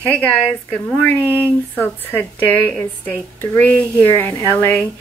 Hey guys, good morning. So today is day three here in LA.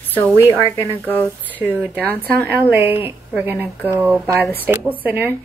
So we are gonna go to downtown LA. We're gonna go by the Staples Center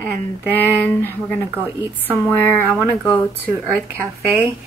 and then we're gonna go eat somewhere. I wanna go to Urth Caffé.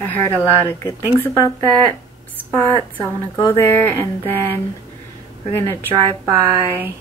I heard a lot of good things about that spot, so I wanna go there and then we're gonna drive by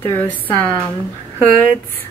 through some hoods.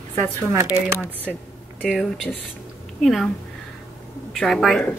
because That's what my baby wants to do, just you know, drive by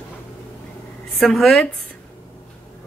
some hoods,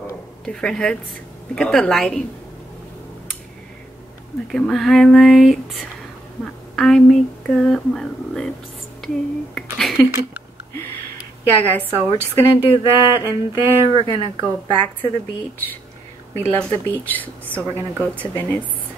Oh. different hoods. Look at oh. the lighting. Look at my highlight, my eye makeup, my lipstick. yeah, guys, so we're just gonna do that and then we're gonna go back to the beach. We love the beach, so we're gonna go to Venice.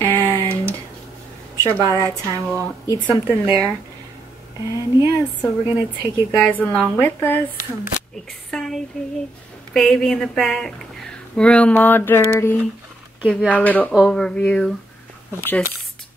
And I'm sure by that time we'll eat something there and yeah, so we're gonna take you guys along with us. I'm excited. Baby in the back, room all dirty. Give y'all a little overview of just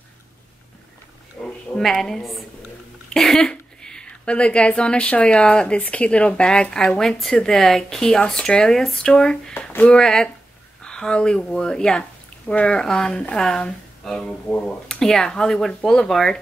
madness. but look guys, I wanna show y'all this cute little bag. I went to the Quay Australia store. We were at Hollywood. Yeah, we're on um, Hollywood Boardwalk. yeah, Hollywood Boulevard.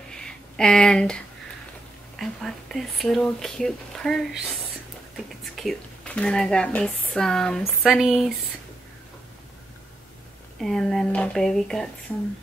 And I bought this little cute purse. I think it's cute. And then I got me some sunnies. And then my baby got some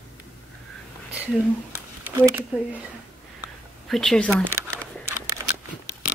too. Where'd you put yours? Put yours on.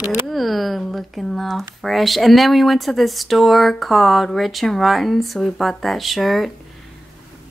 Ooh, looking all fresh. And then we went to this store called Rich and Rotten, so we bought that shirt.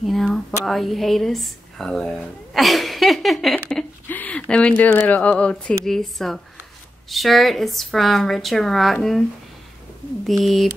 You know, for all you haters. Holla. Let me do a little OOTD. So, shirt is from Richard Rotten. The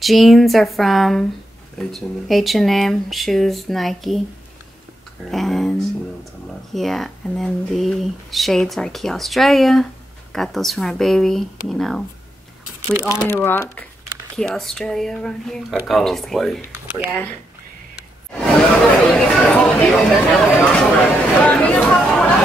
jeans are from H&M. H&M. Shoes Nike. And- You know what I'm talking about? Yeah, and then the shades are Quay Australia. Got those for my baby. You know, we only rock Quay Australia around here. I call I'm him just kidding. Quay. Yeah.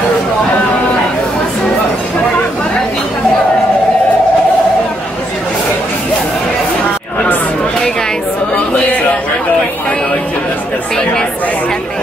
Hey guys, we're here at the famous cafe.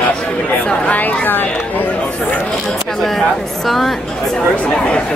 So I got this Nutella croissant.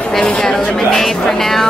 Then we got a lemonade for now.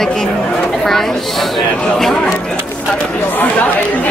Looking fresh.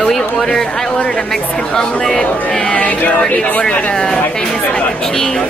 We ordered, I ordered a Mexican omelet and I already ordered the famous mac and cheese.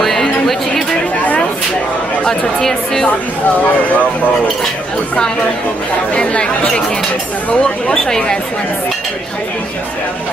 With, what'd you give? A tortilla soup combo and like chicken. But we'll, we'll show you guys once.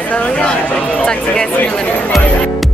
So yeah, talk to you guys in a little bit.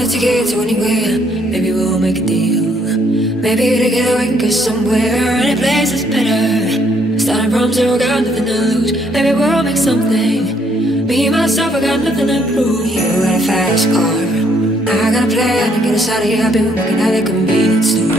Wanted to get to anywhere. Maybe we'll make a deal. Maybe together we can go somewhere. Any place is better. Starting from zero, got nothing to lose. Maybe we'll make something. Me myself, I got nothing to prove. You got a fast car. I got a plan to get us out of here. I've been working at a convenience store.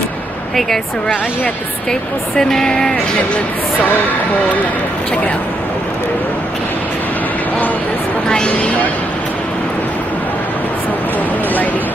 Hey guys, so we're out here at the Staples Center and it looks so cool. Like, check it out. All this behind me. So cool, the lighting.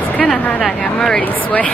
It's kind of hot out here. I'm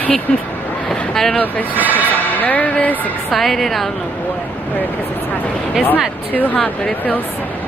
I don't know if it's just because I'm nervous, excited, I don't know what, or because it's hot. It's not too hot, but it feels,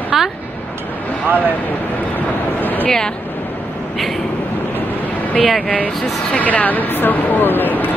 huh? Yeah. but yeah, guys, just check it out. It looks so cool. Like,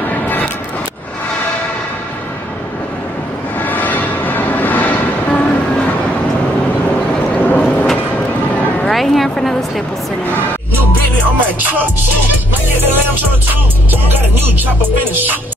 right here in front of the Staples Center. New Bentley on my truck. Might get the lamb truck too. Got a new chopper finna shoot.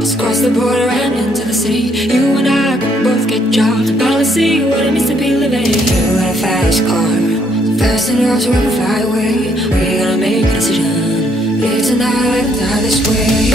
Just cross the border and into the city. You and I can both get jobs. About to see what it means to be living. You got a fast car. So fast enough so we can fly away. We gotta make a decision. Live tonight, die this way.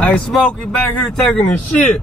Hey, Smokey back here taking a shit.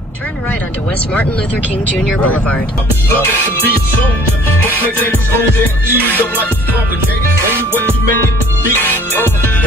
Turn right onto West Martin Luther King Jr. Boulevard. Love to be a soldier. But plenty of soldier and ease up like it's complicated. Only when you make it the beat.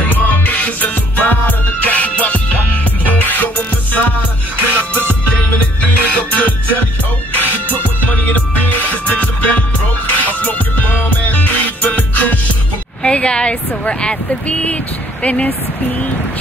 And my business as a rider. The jockey while she hot. And horns go up beside her. Then I spit some game in the ears up to the telly ho. You put with money in the bin. This bitch a belly broke. I'm smoking bomb ass weed. Feeling cruise. Hey guys, so we're at the beach, Venice Beach.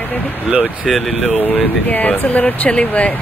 Right, baby? A little chilly, a little windy. Yeah, it's a little chilly, but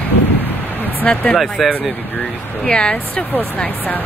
it's nothing like 70 too- degrees. So. Yeah, it still feels nice out.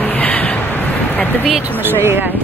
Yeah. At the beach, I'm gonna show you guys.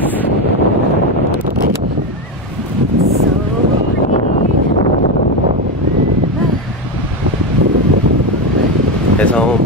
It's home.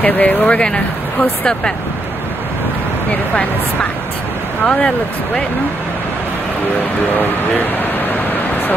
Okay, baby, we're gonna post up at. Need to find a spot. Oh, that looks wet, no? Yeah, be on here. So,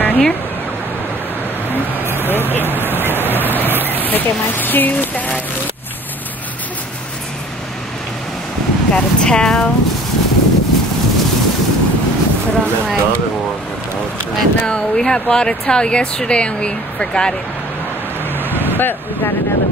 right here. Look at, look at my shoes, guys. Got a towel. Put on my. one. That's the whole I know we had bought a towel yesterday and we forgot it, but we got another one.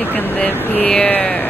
I could live here.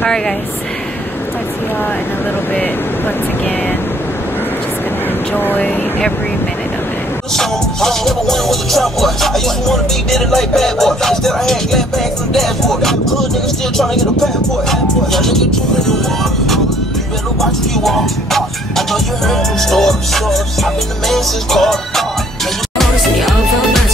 Alright guys, talk to y'all in a little bit. Once again, just gonna enjoy every minute of it. You you. I know you heard them stories. I've been the man since Carter.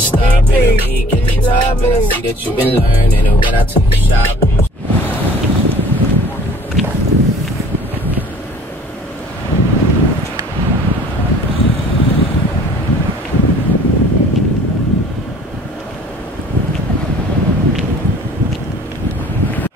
Don't know when to stop and when you get the top And I see that you've been learning and when I took you shopping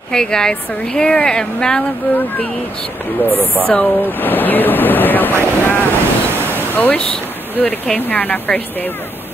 Hey guys, so we're here at Malibu Beach. You know the It's so beautiful here. Oh my gosh. I wish we would have came here on our first day, but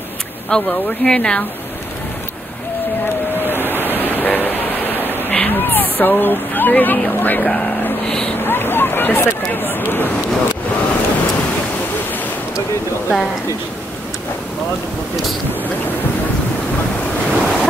oh well, we're here now. It's so pretty. Oh my gosh. Just look at that.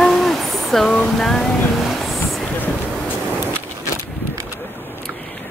Oh, it's so nice.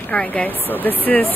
Alright guys, so this is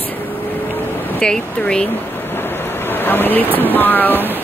day three. And we leave tomorrow.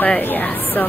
But yeah, so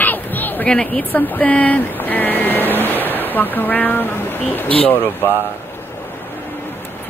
we're gonna eat something and walk around on the beach. You know the vibe.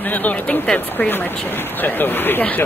I think that's pretty much it. But, yeah. So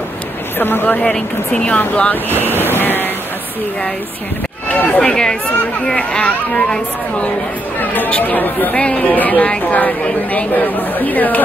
I'm gonna go ahead and continue on vlogging and I'll see you guys here in a bit. Hey guys, so we're here at Paradise Cove Beach Cafe and I got a mango mojito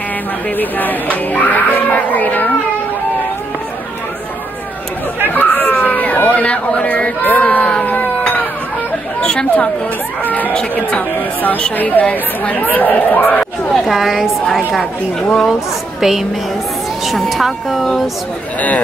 and my baby got a regular margarita. And I ordered some shrimp tacos and chicken tacos. So I'll show you guys when the food comes. Guys, I got the world's famous shrimp tacos,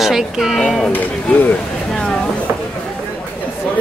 chicken. Oh, Good. No.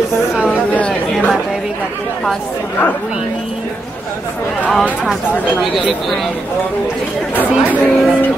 So good. Got pasta linguine. All types of like different seafood.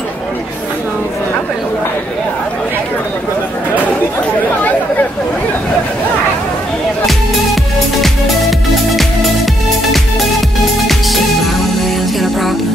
So my old man's got a problem.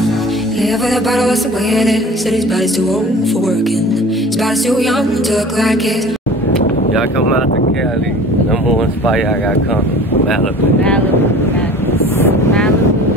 Live with a bottle, that's the way it is. Said his body's too old for working. His body's too young to look like it. Y'all come out to Cali. Number one spot y'all got come. Malibu. Malibu, guys. Malibu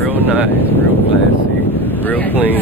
Real nice, real classy, real clean.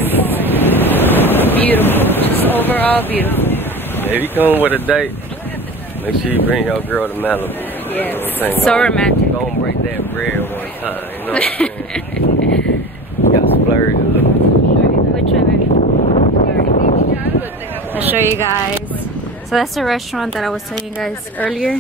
beautiful. Just overall beautiful. If you come with a date, make sure you bring your girl to Malibu. You know what I'm Yes. So Go- romantic. Go and break that bread one time. You know what I'm saying? you got splurge a little. Which one? Show you guys. So that's the restaurant that I was telling you guys earlier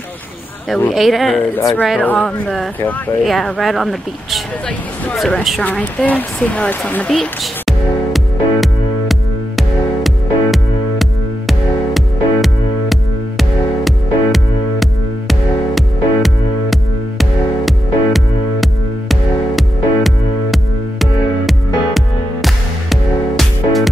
that we ate at. It's right on the Cafe. yeah, right on the beach. It's a restaurant right there. See how it's on the beach.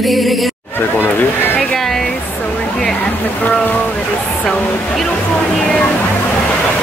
Take one of you. Hey guys, so we're here at the Grove. It is so beautiful here.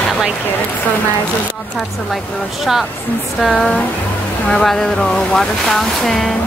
I like it. It's so nice. There's all types of like little shops and stuff. And we're by the little water fountain.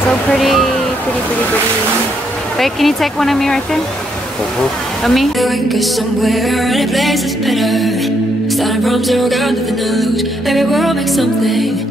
So pretty, pretty, pretty, pretty. Wait, can you take one of me right there? Uh-huh. Of me? We can go somewhere, any place is better. Starting from zero, got nothing to lose. Maybe we'll make something.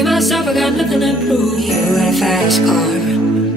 Myself, I got nothing to prove. You got a fast car.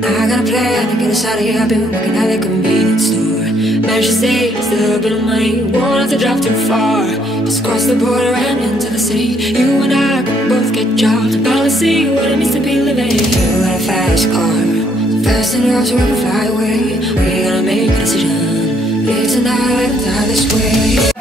I got a plan to get us out of here. I've been working at the convenience store. Managed to save a little bit of money. Won't have to drive too far. Just cross the border and into the city. You and I can both get jobs. To see what it means to be living. You got a fast car. Fast enough so we can fly away. We gotta make a decision. Live tonight, die this way.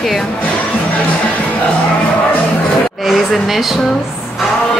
Thank you. Baby's initials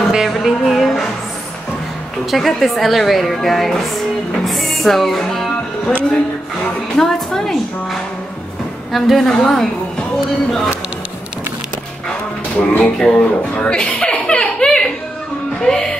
in Beverly Hills. Check out this elevator, guys. It's so neat. What is it? No, it's funny. I'm doing a vlog. With me carrying a purse.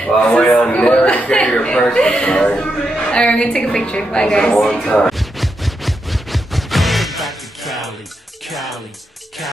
Well, way on never carry your purse, alright? Alright, I'm gonna take a picture. Bye, guys. One time. back to Cali, Cali.